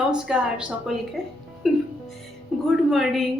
নমস্কার সকলকে। Good morning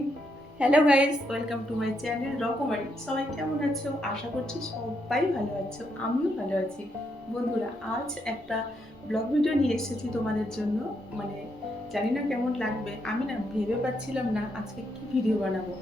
hello guys welcome to my channel Rokomari সবাই কেমন আছো? আশা করছি সবাই ভালো আছো, আমিও ভালো আছি। বন্ধুরা, আজ একটা ব্লগ ভিডিও নিয়ে এসেছি তোমাদের জন্য। মানে জানি না কেমন লাগবে, আমি না ভেবে পাচ্ছিলাম না আজকে কি ভিডিও বানাবো।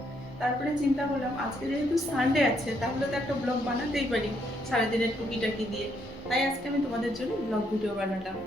তারপরে চিন্তা করলাম, আজকে যেহেতু সানডে আছে, তাহলে তো একটা ব্লগ বানাতেই পারি, সারাদিনের টুকিটাকি দিয়ে। তাই আজকে আমি তোমাদের জন্য ব্লগ ভিডিও বানালাম।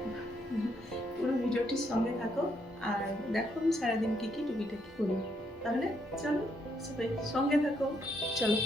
পুরো ভিডিওটির সঙ্গে থাকো আর দেখো আমি সারাদিন কী কী টুকিটাকি করি। তাহলে চলো সবাই সঙ্গে থাকো, চলো।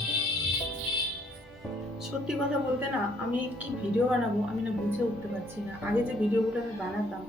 সত্যি কথা বলতে না, আমি কি ভিডিও বানাবো আমি না বুঝে উঠতে পারছি না। আগে যে ভিডিওগুলো আমি বানাতাম,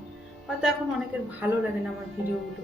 হয়তো এখন অনেকের ভালো লাগে না আমার ভিডিওগুলো।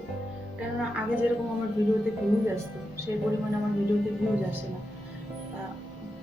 কেননা আগে যেরকম আমার ভিডিওতে ভিউজ আসতো, সেই পরিমাণে আমার ভিডিওতে ভিউজ আসে না।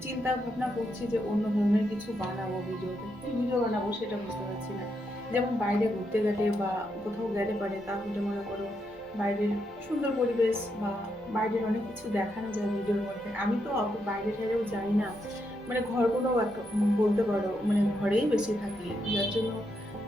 চিন্তা ভাবনা করছি যে অন্য ধরনের কিছু বানাবো ভিডিওতে। কি ভিডিও বানাবো সেটা বুঝতে পারছি না। যেমন বাইরে ঘুরতে গেলে বা কোথাও গেলে পারে তাহলে মনে করো বাইরের সুন্দর পরিবেশ বা বাইরের অনেক কিছু দেখানো যায় ভিডিওর মধ্যে। আমি তো অত বাইরে ঠেলেও যাই না। মানে ঘরগুলো বলতে পারো মানে ঘরেই বেশি থাকি। যার জন্য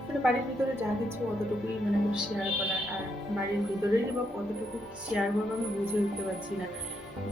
মানে বাড়ির ভিতরে যা কিছু অতটুকুই মানে শেয়ার করার, আর বাড়ির ভিতরেই বা কতটুকু শেয়ার করব আমি বুঝে উঠতে পারছি না।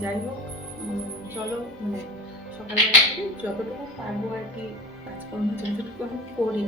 যাই হোক চলো মানে সকালবেলা যতটুকু পারব আর কি কাজকর্ম যতটুকু আমি করি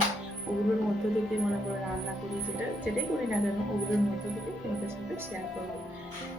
ওগুলোর মধ্য থেকে মনে করো রান্না করি যেটা, যেটাই করি না কেন, ওগুলোর মধ্য থেকে তোমাদের সাথে শেয়ার করব।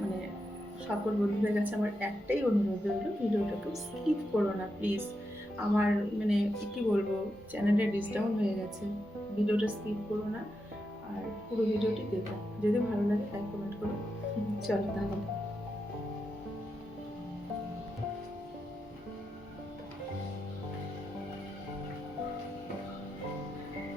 মানে সকল বন্ধুদের কাছে আমার একটাই অনুরোধ রইল, ভিডিওটাকে স্কিপ করো না প্লিজ আমার মানে কি বলব চ্যানেলটা ডিসডাউন হয়ে গেছে। ভিডিওটা স্কিপ করো না, আর পুরো ভিডিওটি দেখো। যদি ভালো লাগে লাইক কমেন্ট করো। চলো তাহলে।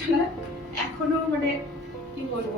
এছাড়া এখনও মানে কি বলব,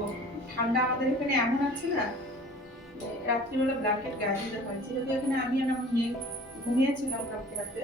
ঠান্ডা আমাদের এখানে এমন আছে না রাত্রিবেলা ব্ল্যাঙ্কেট গায়ে দিতে হয়। যেহেতু এখানে আমি আর আমার মেয়ে ঘুমিয়েছিলাম কালকে রাতে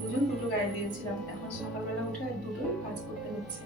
দুজন দুটো গায়ে দিয়েছিলাম। এখন সকালবেলা উঠে দুটো কাজ করতে হচ্ছে।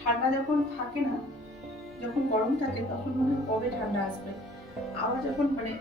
ঠান্ডা যখন থাকে না, যখন গরম থাকে, তখন মনে হয় কবে ঠান্ডা আসবে। আবার যখন মানে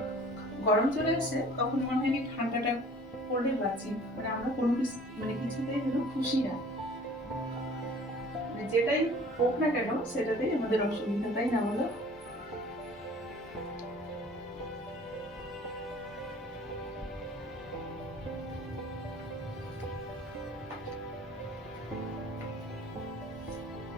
গরম চলে আসে, তখন মনে হয় কি ঠান্ডাটা পড়লে বাঁচি। মানে আমরা কোনো মানে কিছুতেই যেন খুশি না। যেটাই হোক না কেন, সেটাতেই আমাদের অসুবিধা, তাই না বলো?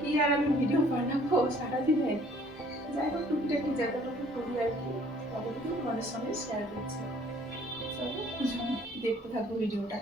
কি আর আমি ভিডিও বানাবো সারাদিনে? যাই হোক, টুকটাকি করি আর কি ততটুকু তোমাদের সঙ্গে শেয়ার করছি দেখতে থাকব ভিডিওটা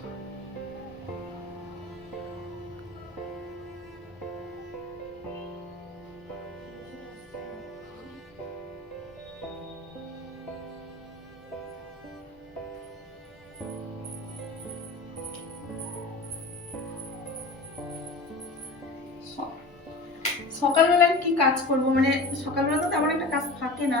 সকালবেলা কি কাজ করব? মানে সকালবেলা তো তেমন একটা কাজ থাকে না।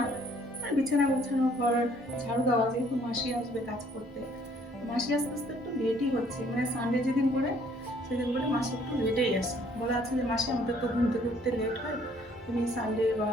মানে বিছানা গোছানো ঘর ঝাড়ু দেওয়া, যেহেতু মাসি আসবে কাজ করতে। মাসি আস্তে আস্তে একটু লেটই হচ্ছে। মানে সানডে যেদিন করে, সেদিন করে মাসি একটু লেটেই আসে। বলা আছে যে, মাসি, আমাদের তো ঘুম থেকে উঠতে লেট হয়। তুমি সানডে বা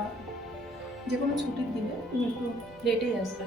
যে কোনো ছুটির দিনে তুমি একটু লেটেই আসবে।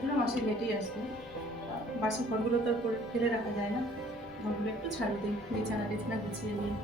জন্য মাসি লেটেই আসবে। বাসি ঘরগুলো তো ফেলে রাখা যায় না। ঘরগুলো একটু ছাড়ি দিই বিছানা টিছানা গুছিয়ে নিই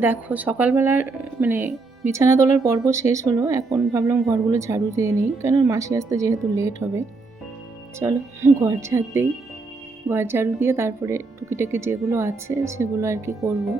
দেখো, সকালবেলার মানে বিছানা তোলার পর্ব শেষ হলো, এখন ভাবলাম ঘরগুলো ঝাড়ু দিয়ে নিই কেন মাসি আসতে যেহেতু লেট হবে। চলো, ঘর ঝাড় দিই। ঘর ঝাড়ু দিয়ে তারপরে টুকিটাকি যেগুলো আছে, সেগুলো আর কি করব।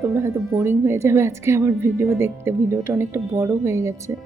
তোমরা হয়তো বোরিং হয়ে যাবে আজকে আমার ভিডিও দেখতে। ভিডিওটা অনেকটা বড় হয়ে গেছে।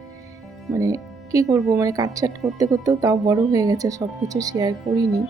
মানে কি করব মানে কাটছাট করতে করতেও তাও বড় হয়ে গেছে সব কিছু শেয়ার করিনি।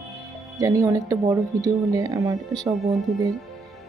জানি অনেকটা বড় ভিডিও হলে আমার সব বন্ধুদের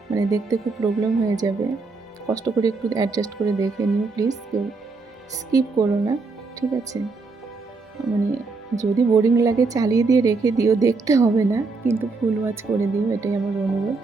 মানে দেখতে খুব প্রবলেম হয়ে যাবে। কষ্ট করে একটু অ্যাডজাস্ট করে দেখে নিও প্লিজ কেউ স্কিপ করো না, ঠিক আছে? মানে যদি বোরিং লাগে চালিয়ে দিয়ে রেখে দিও, দেখতে হবে না, কিন্তু ফুল ওয়াচ করে দিও, এটাই আমার অনুরোধ।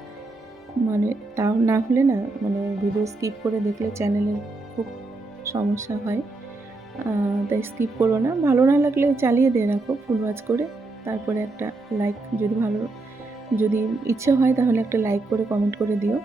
মানে তাও না হলে না মানে ভিডিও স্কিপ করে দেখলে চ্যানেলের খুব সমস্যা হয়। তাই স্কিপ করো না, ভালো না লাগলে চালিয়ে দিয়ে রাখো ফুল ওয়াচ করে, তারপরে একটা লাইক যদি ভালো যদি ইচ্ছে হয় তাহলে একটা লাইক করে কমেন্ট করে দিও।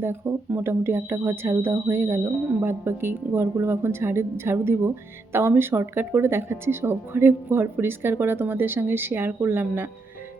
দেখো, মোটামুটি একটা ঘর ঝাড়ু দেওয়া হয়ে গেল। বাদ বাকি ঘরগুলো এখন ঝাড়ু ঝাড়ু দিব। তাও আমি শর্টকাট করে দেখাচ্ছি, সব ঘরে ঘর পরিষ্কার করা তোমাদের সঙ্গে শেয়ার করলাম না।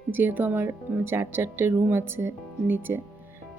যেহেতু আমার চার চারটে রুম আছে নিচে।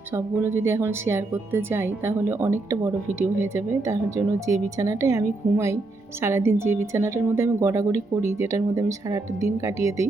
সবগুলো যদি এখন শেয়ার করতে যাই, তাহলে অনেকটা বড় ভিডিও হয়ে যাবে। তার জন্য যে বিছানাটায় আমি ঘুমাই, সারাদিন যে বিছানাটার মধ্যে আমি গড়াগড়ি করি, যেটার মধ্যে আমি সারাটা দিন কাটিয়ে দিই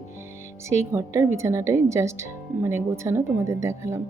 সেই ঘরটার বিছানাটাই জাস্ট মানে গোছানো তোমাদের দেখালাম।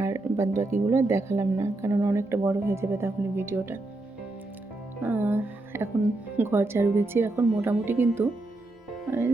আর বাদ বাকিগুলো আর দেখালাম না, কারণ অনেকটা বড় হয়ে যাবে তাহলে ভিডিওটা। এখন ঘর ঝাড়ু দিচ্ছি, এখন মোটামুটি কিন্তু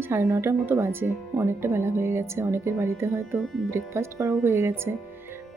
সাড়ে নটার মতো বাজে, অনেকটা বেলা হয়ে গেছে। অনেকের বাড়িতে হয়তো ব্রেকফাস্ট করাও হয়ে গেছে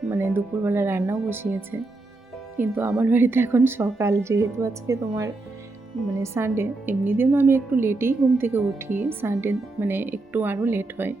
মানে দুপুরবেলা রান্নাও বসিয়েছে। কিন্তু আমার বাড়িতে এখন সকাল, যেহেতু আজকে তোমার মানে সানডে এমনি দিনও আমি একটু লেটেই ঘুম থেকে উঠি। সানডে মানে একটু আরও লেট হয়।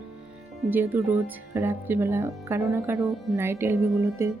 যেহেতু রোজ রাত্রিবেলা কারও না কারও নাইট এলবিগুলোতে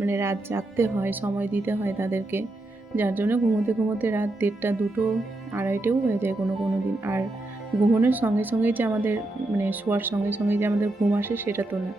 মানে রাত জাগতে হয়, সময় দিতে হয় তাদেরকে। যার জন্য ঘুমোতে ঘুমোতে রাত দেড়টা, দুটো, আড়াইটেও হয়ে যায় কোনো কোনো দিন। আর ঘুমানোর সঙ্গে সঙ্গে যে আমাদের মানে শোয়ার সঙ্গে সঙ্গে যে আমাদের ঘুম আসে সেটা তো না।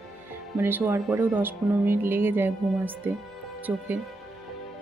মানে শোয়ার পরেও দশ পনেরো মিনিট লেগে যায় ঘুম আসতে, চোখে।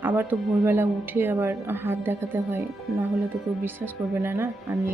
আবার তো ভোরবেলা উঠে আবার হাত দেখাতে হয়, না হলে তো কেউ বিশ্বাস করবে না না? আমি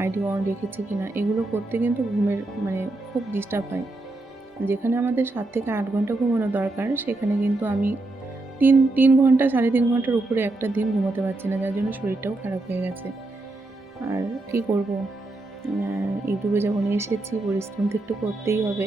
আইডি অন রেখেছি কি না এগুলো করতে কিন্তু ঘুমের মানে খুব ডিস্টার্ব হয়। যেখানে আমাদের সাত থেকে আট ঘণ্টা ঘুমানো দরকার, সেখানে কিন্তু আমি তিন তিন ঘণ্টা, সাড়ে তিন ঘণ্টার উপরে একটা দিন ঘুমোতে পারছি না, যার জন্য শরীরটাও খারাপ হয়ে গেছে। আর কি করব? ইউটিউবে যখন এসেছি, পরিশ্রম তো একটু করতেই হবে।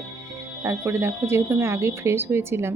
তারপরে দেখো, যেহেতু আমি আগেই ফ্রেশ হয়েছিলাম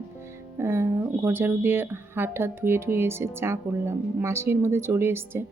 ঘর ঝাড়ু দিয়ে হাত হাত ধুয়ে ধুয়ে এসে চা করলাম। মাসির মধ্যে চলে এসছে।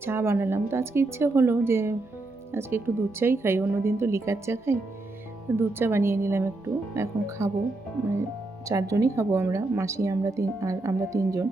চা বানালাম। তো আজকে ইচ্ছে হলো যে আজকে একটু দুধ চাই খাই। অন্যদিন তো লিকার চা খাই। দুধ চা বানিয়ে নিলাম একটু। এখন খাব। মানে চারজনই খাব আমরা। মাসি, আমরা তিন, আর আমরা তিনজন।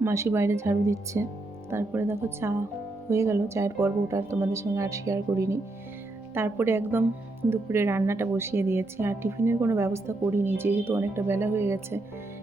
মাসি বাইরে ঝাড়ু দিচ্ছে। তারপরে দেখো চা হয়ে গেল। চায়ের পর্ব ওটা তোমাদের সঙ্গে আর শেয়ার করিনি। তারপরে একদম দুপুরে রান্নাটা বসিয়ে দিয়েছি। আর টিফিনের কোনো ব্যবস্থা করিনি, যেহেতু অনেকটা বেলা হয়ে গেছে।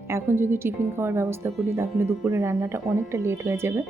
এখন যদি টিফিন খাওয়ার ব্যবস্থা করি, তাহলে দুপুরে রান্নাটা অনেকটা লেট হয়ে যাবে।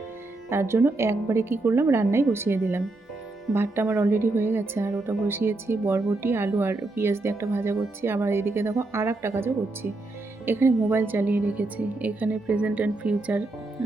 তার জন্য একবারে কি করলাম, রান্নাই বসিয়ে দিলাম। ভাতটা আমার অলরেডি হয়ে গেছে, আর ওটা বসিয়েছি বরবটি, আলু আর পেঁয়াজ দিয়ে একটা ভাজা করছি। আবার এদিকে দেখো আর একটা কাজও করছি। এখানে মোবাইল চালিয়ে রেখেছি। এখানে প্রেজেন্ট অ্যান্ড ফিউচার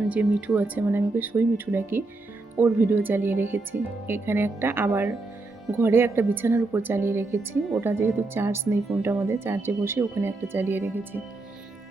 যে মিঠু আছে মানে আমি ওকে সই মিঠু ডাকি, ওর ভিডিও চালিয়ে রেখেছি। এখানে একটা আবার ঘরে একটা বিছানার উপর চালিয়ে রেখেছি। ওটা যেহেতু চার্জ নেই ফোনটা আমাদের, চার্জে বসে ওখানে একটা চালিয়ে রেখেছি।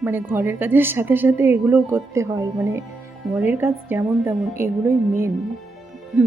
মানে ঘরের কাজের সাথে সাথে এগুলোও করতে হয়। মানে ঘরের কাজ যেমন তেমন এগুলোই মেন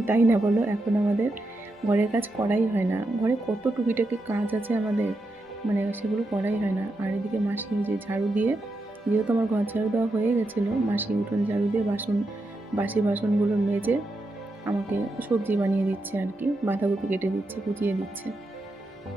তাই না বলো? এখন আমাদের ঘরের কাজ করাই হয় না। ঘরে কত টুকিটাকি কাজ আছে আমাদের মানে সেগুলো করাই হয় না। আর এদিকে মাসি যে ঝাড়ু দিয়ে, যেহেতু আমার ঘর ঝাড়ু দেওয়া হয়ে গেছিল, মাসি উঠোন ঝাড়ু দিয়ে বাসন, বাসি বাসনগুলো মেজে আমাকে সবজি বানিয়ে দিচ্ছে আর কি, বাঁধাকপি কেটে দিচ্ছে, কুচিয়ে দিচ্ছে।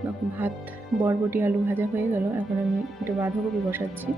তখন ভাত, বরবটি, আলু ভাজা হয়ে গেল, এখন আমি এটা বাঁধাকপি বসাচ্ছি।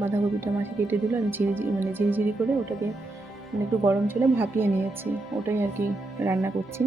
বাঁধাকপিটা মাছি কেটে দিল, আমি ঝিরি ঝিরি মানে ঝিরিঝিরি করে ওটাকে মানে একটু গরম ছিল ভাপিয়ে নিয়েছি, ওটাই আর কি রান্না করছি।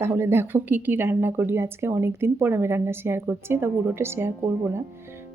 তাহলে দেখো কি কি রান্না করি আজকে অনেক দিন পর আমি রান্না শেয়ার করছি, তা পুরোটা শেয়ার করব না।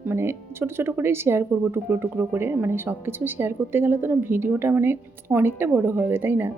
মানে ছোট ছোট করেই শেয়ার করব, টুকরো টুকরো করে মানে সব কিছু শেয়ার করতে গেলে তো ভিডিওটা মানে অনেকটা বড় হবে, তাই না?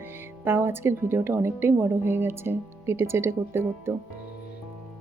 তাও আজকের ভিডিওটা অনেকটাই বড় হয়ে গেছে, কেটে চেটে করতে করতেও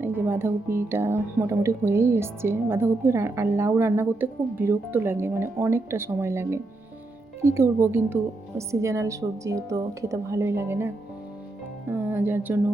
এই যে বাঁধাকপিটা মোটামুটি হয়েই এসছে। বাঁধাকপি আর লাউ রান্না করতে খুব বিরক্ত লাগে মানে অনেকটা সময় লাগে। কী করব কিন্তু সিজনাল সবজি তো খেতে ভালোই লাগে না। যার জন্য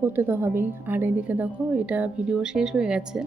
করতে তো হবেই। আর এদিকে দেখো, এটা ভিডিও শেষ হয়ে গেছে।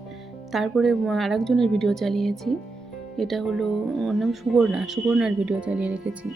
তারপরে আরেকজনের ভিডিও চালিয়েছি। এটা হলো, ওর নাম সুবর্ণা, সুবর্ণার ভিডিও চালিয়ে রেখেছি।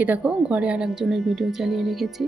এ দেখো, ঘরে আর একজনের ভিডিও চালিয়ে রেখেছি।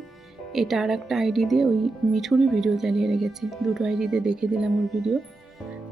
এটা আর একটা আইডি দিয়ে ওই মিঠুরই ভিডিও চালিয়ে রেখেছি। দুটো আইডিতে দেখে দিলাম ওর ভিডিও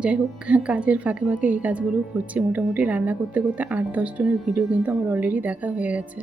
যাই হোক, কাজের ফাঁকে ফাঁকে এই কাজগুলো করছি। মোটামুটি রান্না করতে করতে আট দশজনের ভিডিও কিন্তু আমার অলরেডি দেখা হয়ে গেছে।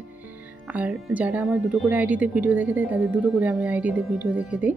আর যারা আমার দুটো করে আইডিতে ভিডিও দেখে দেয়, তাদের দুটো করে আমি আইডিতে ভিডিও দেখে দিই।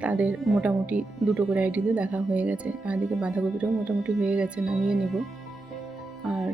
তাদের মোটামুটি দুটো করে আইডিতে দেখা হয়ে গেছে। আর এদিকে বাঁধাকপিটাও মোটামুটি হয়ে গেছে, নামিয়ে নেব। আর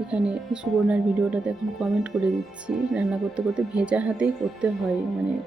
এখানে সুবর্ণার ভিডিওটাতে এখন কমেন্ট করে দিচ্ছি। রান্না করতে করতে ভেজা হাতেই করতে হয়। মানে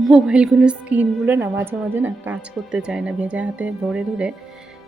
মোবাইলগুলো স্ক্রিনগুলো না মাঝে মাঝে না কাজ করতে চায় না। ভেজা হাতে ধরে ধরে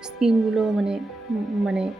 স্ক্রিনগুলো মানে মানে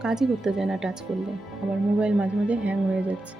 কাজই করতে চায় না টাচ করলে। আবার মোবাইল মাঝে মাঝে হ্যাং হয়ে যাচ্ছে।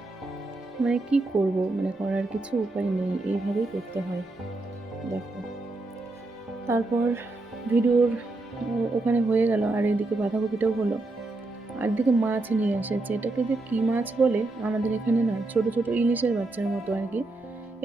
মানে কি করব? মানে করার কিছু উপায় নেই। এইভাবেই করতে হয়। দেখো। তারপর ভিডিওর ওখানে হয়ে গেল। আর এদিকে বাঁধাকপিটাও হলো। আর দিকে মাছ নিয়ে এসেছে এটাকে যে কী মাছ বলে আমাদের এখানে না ছোট ছোট ইলিশের বাচ্চার মতো আর কি।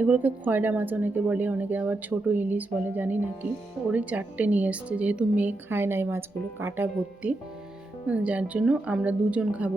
এগুলোকে খয়রা মাছ অনেকে বলে, অনেকে আবার ছোট ইলিশ বলে, জানি না কি। ওরই চারটে নিয়ে এসছে, যেহেতু মেয়ে খায় না এই মাছগুলো, কাটা ভর্তি। যার জন্য আমরা দুজন খাব।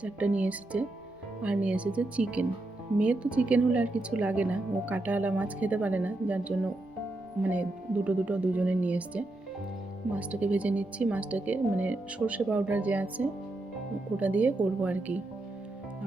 চারটে নিয়ে এসেছে, আর নিয়ে এসেছে চিকেন। মেয়ে তো চিকেন হলে আর কিছু লাগে না, ও কাটাওয়ালা মাছ খেতে পারে না, যার জন্য মানে দুটো দুটো দুজনে নিয়ে এসছে। মাছটাকে ভেজে নিচ্ছি, মাছটাকে মানে সর্ষে পাউডার যে আছে, ওটা দিয়ে করব আর কি।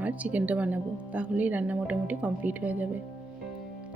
আর চিকেনটা বানাবো, তাহলেই রান্না মোটামুটি কমপ্লিট হয়ে যাবে।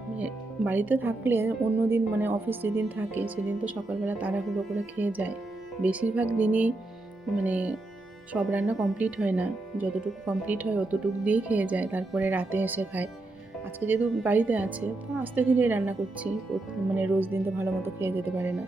মানে বাড়িতে থাকলে অন্য দিন মানে অফিস যেদিন থাকে, সেদিন তো সকালবেলা তাড়াহুড়ো করে খেয়ে যায়। বেশিরভাগ দিনই মানে সব রান্না কমপ্লিট হয় না। যতটুকু কমপ্লিট হয় অতটুকু দিয়েই খেয়ে যায়, তারপরে রাতে এসে খায়। আজকে যেহেতু বাড়িতে আছে, তো আস্তে ধীরেই রান্না করছি। মানে রোজ দিন তো ভালো মতো খেয়ে যেতে পারে না।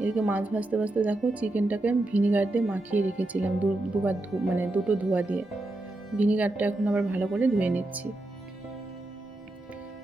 এদিকে মাছ ভাজতে ভাজতে দেখো চিকেনটাকে আমি ভিনিগার দিয়ে মাখিয়ে রেখেছিলাম দুবার মানে দুটো ধোয়া দিয়ে। ভিনিগারটা এখন আবার ভালো করে ধুয়ে নিচ্ছি।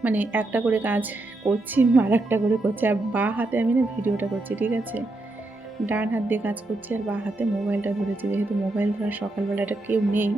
মানে একটা করে কাজ করছি, আর একটা করে করছি, আর বা হাতে আমি না ভিডিওটা করছি, ঠিক আছে? ডান হাত দিয়ে কাজ করছি, আর বা হাতে মোবাইলটা ধরেছি। যেহেতু মোবাইল ধরার সকালবেলাটা কেউ নেই,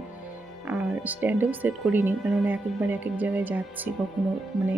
আর স্ট্যান্ডেও সেট করিনি কারণ এক একবার এক এক জায়গায় যাচ্ছি, কখনো মানে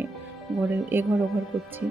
ঘরে এ এঘর ওঘর করছি।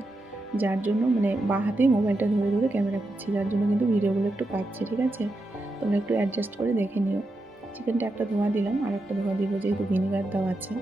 যার জন্য মানে বা হাতে মোবাইলটা ধরে ধরে ক্যামেরা করছি যার জন্য কিন্তু ভিডিওগুলো একটু কাটছি ঠিক আছে? তোমরা একটু অ্যাডজাস্ট করে দেখে নিও। চিকেনটা একটা ধোয়া দিলাম, আর একটা ধোয়া দিব যেহেতু ভিনিগার দেওয়া আছে।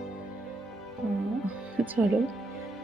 চলো,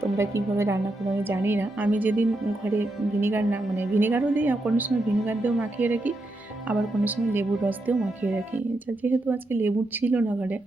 তোমরা কীভাবে রান্না করো আমি জানি না। আমি যেদিন ঘরে ভিনিগার না মানে ভিনিগারও দিই, আর কোনো সময় ভিনিগার দিয়েও মাখিয়ে রাখি, আবার কোনো সময় লেবুর রস দিয়েও মাখিয়ে রাখি। যেহেতু আজকে লেবু ছিল না ঘরে,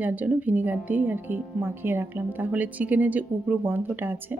যার জন্য ভিনিগার দিয়েই আর কি মাখিয়ে রাখলাম। তাহলে চিকেনের যে উগ্র গন্ধটা আছে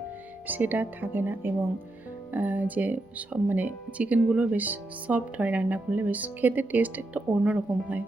সেটা থাকে না এবং যে সব মানে চিকেনগুলো বেশ সফট হয় রান্না করলে, বেশ খেতে টেস্ট একটা অন্যরকম হয়।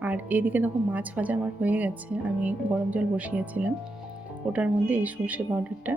আর এদিকে দেখো মাছ ভাজা আমার হয়ে গেছে, আমি গরম জল বসিয়েছিলাম। ওটার মধ্যে এই সর্ষে পাউডারটা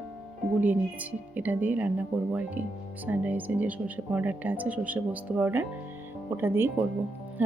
গুলিয়ে নিচ্ছি। এটা দিয়ে রান্না করব আর কি। সানরাইজের যে সর্ষে পাউডারটা আছে, সর্ষে পোস্ত পাউডার ওটা দিয়েই করব।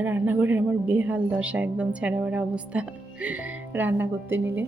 রান্নাঘরের আমার বেহাল দশা, একদম ছেঁড়া অবস্থা। রান্না করতে নিলে।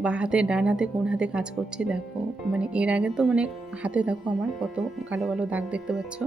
বা হাতে ডান হাতে কোন হাতে কাজ করছি দেখো। মানে এর আগে তো মানে হাতে দেখো আমার কত কালো কালো দাগ দেখতে পাচ্ছ।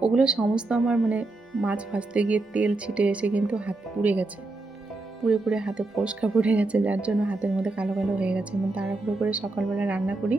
ওগুলো সমস্ত আমার মানে মাছ ভাজতে গিয়ে তেল ছিটে এসে কিন্তু হাত পুড়ে গেছে। পুড়ে পুড়ে হাতে ফোসকা পড়ে গেছে, যার জন্য হাতের মধ্যে কালো কালো হয়ে গেছে এবং তাড়াহুড়ো করে সকালবেলা রান্না করি।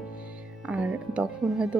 আর তখন হয়তো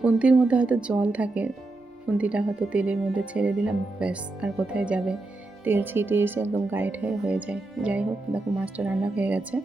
খুন্তির মধ্যে হয়তো জল থাকে, খুন্তিটা হয়তো তেলের মধ্যে ছেড়ে দিলাম, ব্যাস, আর কোথায় যাবে? তেল ছিটে এসে একদম গায়ে ঠায়ে হয়ে যায়। যাই হোক, দেখো মাছটা রান্না হয়ে গেছে।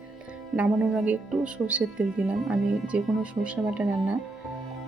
নামানোর আগে একটু সর্ষের তেল দিলাম। আমি যে কোনো সর্ষে বাটা রান্না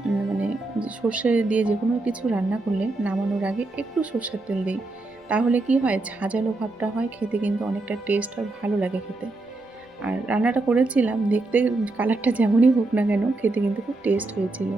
মানে সর্ষে দিয়ে যে কোনো কিছু রান্না করলে নামানোর আগে একটু সর্ষের তেল দিই। তাহলে কি হয়? ঝাঁঝালো ভাবটা হয়, খেতে কিন্তু অনেকটা টেস্ট হয় ভালো লাগে খেতে। আর রান্নাটা করেছিলাম, দেখতে কালারটা যেমনই হোক না কেন, খেতে কিন্তু খুব টেস্ট হয়েছিল।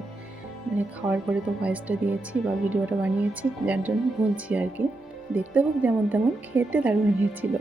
মানে খাওয়ার পরে তো ভয়েসটা দিয়েছি বা ভিডিওটা বানিয়েছি, যার জন্য বলছি আর কি। দেখতে হোক যেমন তেমন, খেতে দারুণ হয়েছিল।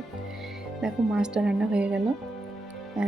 দেখো মাছটা রান্না হয়ে গেল।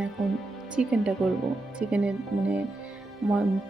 এখন চিকেনটা করব। চিকেনের মানে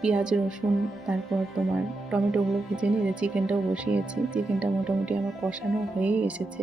পেঁয়াজ, রসুন, তারপর তোমার টমেটোগুলো ভেজে নিয়ে চিকেনটাও বসিয়েছি। চিকেনটা মোটামুটি আমার কষানো হয়েই এসেছে।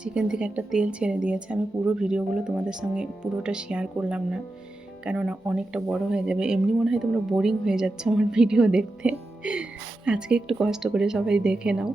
চিকেন থেকে একটা তেল ছেড়ে দিয়েছে। আমি পুরো ভিডিওগুলো তোমাদের সঙ্গে পুরোটা শেয়ার করলাম না, কেননা অনেকটা বড় হয়ে যাবে। এমনি মনে হয় তোমরা বোরিং হয়ে যাচ্ছে আমার ভিডিও দেখতে। আজকে একটু কষ্ট করে সবাই দেখে নাও।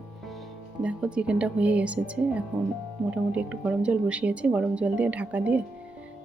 দেখো, চিকেনটা হয়ে এসেছে। এখন মোটামুটি একটু গরম জল বসিয়েছি। গরম জল দিয়ে ঢাকা দিয়ে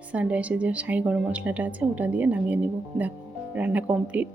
সানরাইসের যে শাহি গরম মশলাটা আছে, ওটা দিয়ে নামিয়ে নেব। দেখো, রান্না কমপ্লিট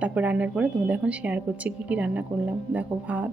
তারপর রান্নার পরে তোমাদের এখন শেয়ার করছি কী কী রান্না করলাম। দেখো, ভাত,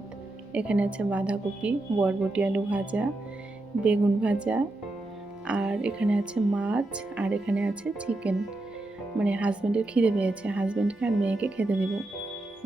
এখানে আছে বাঁধাকপি, বরবটি আলু ভাজা, বেগুন ভাজা, আর এখানে আছে মাছ, আর এখানে আছে চিকেন মানে হাজব্যান্ডের খিদে পেয়েছে হাজব্যান্ডকে আর মেয়েকে খেতে দেবো।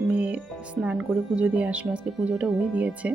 মেয়ে স্নান করে পুজো দিয়ে আসলো, আজকে পুজোটা ওই দিয়েছে।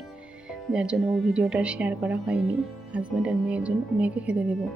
যার জন্য ওই ভিডিওটা শেয়ার করা হয়নি। হাজব্যান্ড আর মেয়ের জন্য, মেয়েকে খেতে দেবো।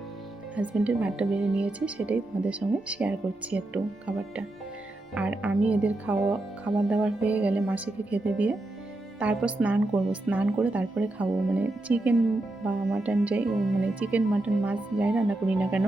হাজব্যান্ডের ভাতটা বেড়ে নিয়েছে, সেটাই তোমাদের সঙ্গে শেয়ার করছি একটু খাবারটা। আর আমি এদের খাওয়া খাবার দাবার হয়ে গেলে মাসিকে খেতে দিয়ে তারপর স্নান করব। স্নান করে তারপরে খাব। মানে চিকেন বা মাটন যাই মানে চিকেন মাটন মাছ যাই রান্না করি না কেন,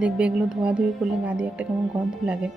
দেখবে এগুলো ধোয়াধুয়ি করলে গা দিয়ে একটা কেমন গন্ধ লাগে।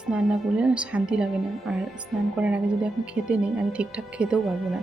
স্নান না করলে না শান্তি লাগে না। আর স্নান করার আগে যদি এখন খেতে নেই, আমি ঠিকঠাক খেতেও পারব না।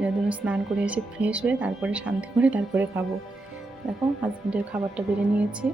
যার জন্য স্নান করে এসে ফ্রেশ হয়ে তারপরে শান্তি করে তারপরে খাব। দেখো হাজব্যান্ডের খাবারটা বেড়ে নিয়েছি।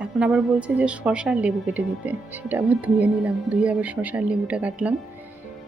এখন আবার বলছে যে শশা আর লেবু কেটে দিতে। সেটা আবার ধুয়ে নিলাম। ধুয়ে আবার শশা আর লেবুটা কাটলাম।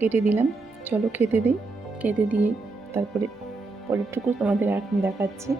কেটে দিলাম। চলো খেতে দিই। কেটে দিয়ে তারপরে পরেরটুকু তোমাদের এখন দেখাচ্ছি।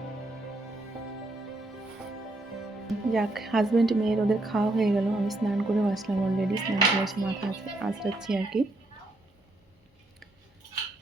যাক হাজব্যান্ড মেয়ের ওদের খাওয়া হয়ে গেল। আমি স্নান করেও আসলাম অলরেডি স্নান করে মাথা আঁচ- আঁচড়াচ্ছি আর কি।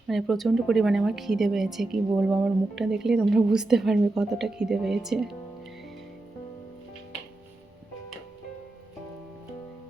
মানে প্রচণ্ড পরিমাণে আমার খিদে পেয়েছে। কি বলব? আমার মুখটা দেখলে তোমরা বুঝতে পারবে কতটা খিদে পেয়েছে।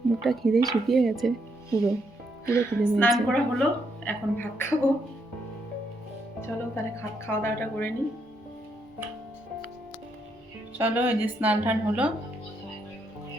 মুখটা খিদেই শুকিয়ে গেছে পুরো। পুরো খিদে স্নান করা হলো, এখন ভাত খাব। চলো তাহলে খাওয়া দাওয়াটা করে নিই। চলো এই যে স্নান টান হলো,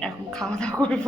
এখন খাওয়া দাওয়া করব।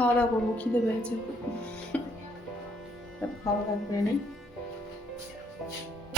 খাওয়া দাওয়া করব খিদে পেয়েছে। খাওয়া দাওয়া করে নিই।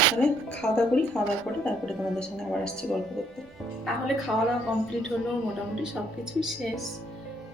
তাহলে খাওয়া দাওয়া করি খাওয়া দাওয়া করে তারপরে তোমাদের সঙ্গে আবার আসছি গল্প করতে। তাহলে খাওয়া দাওয়া কমপ্লিট হলো মোটামুটি সব কিছুই শেষ।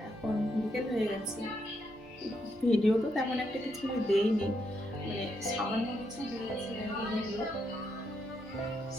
এখন বিকেল হয়ে গেছে। ভিডিও তো তেমন একটা কিছু আমি দেইনি। মানে সামান্য কিছু দিয়েছি ভিডিও।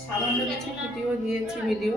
সামান্য কিছু ভিডিও দিয়েছি ভিডিও।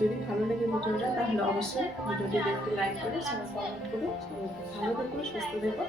যদি ভালো লাগে ভিডিওটা, তাহলে অবশ্যই ভিডিওটি দেখতে লাইক করে সবাই কমেন্ট করো ভালো থেকো, সুস্থ থেকো।